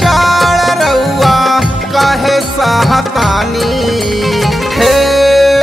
जाड़ रउआ काहे सहतानी। हे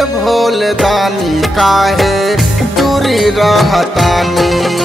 भोलदानी काहे दूरी रहतानी।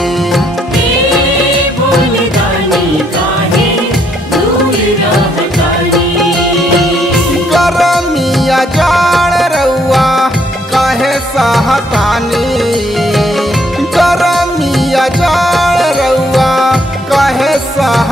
जाड़ रउआ कहे सहतानी।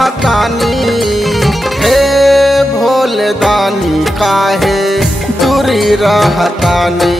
सहतानी हे भोलदानी काहे दूरी रहतानी?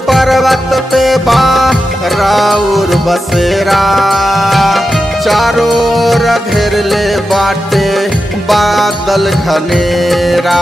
पर्वत पे राउर बसेरा। चारों ओर घेर ले बाटे बादल घनेरा।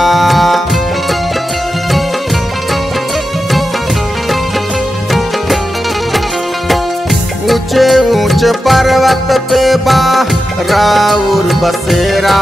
ऊँचे ऊँचे पर्वत पे बा राउर बसेरा।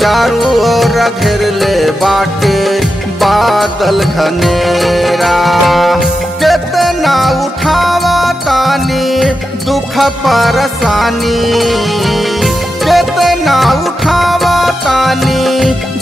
चारों ओर घेर ले बाटे बादल घनेरा। कितना उठावा तानी, दुख परसानी कितना उठावा तानी,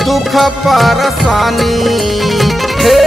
दुख परसानी हे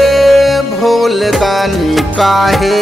भोलदानी काहे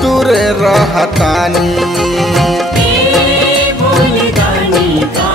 दूर रहतानी? भोलदानी काहे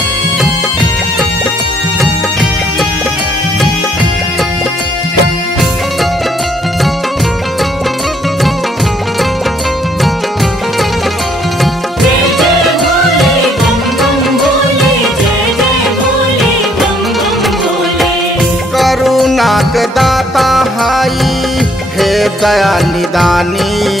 दया निदानी?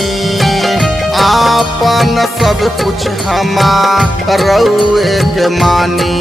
आपन सब कुछ हमा रउए के मानी।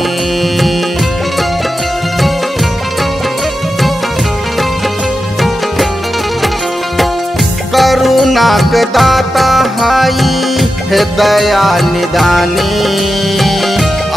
करुणा दाता हाई हे दया निदानी।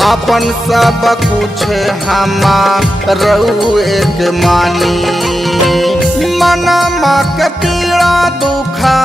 अपन सब कुछ हमा रउए के मानी। मनमा के पीड़ा दुखा,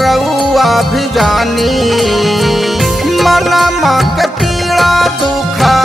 रउआ भी जानी। मनमा के पीड़ा दुखा,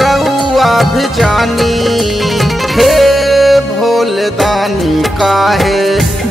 रउआ भी जानी। हे भोलदानी काहे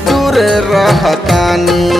दूर रहतानी?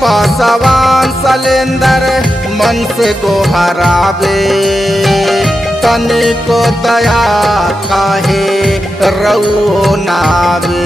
पासवान सलेंदर मन से गोहरावे तनिको दया काहे रउओ नावे।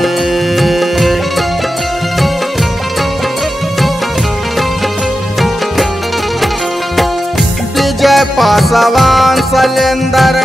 विजय पासवान सलेंदर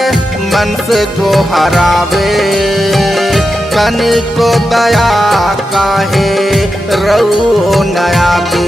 मन से गोहरावे तनिको दया काहे रऊ नया बे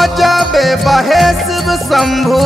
अजबे बहे शिव शंभु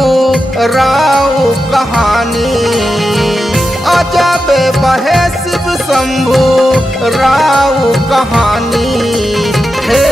राउ कहानी। अजबे बहे शिव शंभु राउ कहानी। हे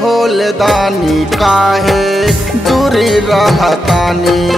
भोलदानी, काहे दूरी रहतानी?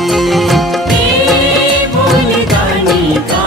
भोलदानी काहे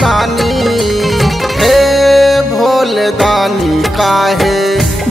सहतानी हे भोले दानी काहे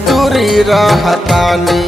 दूरी रहतानी?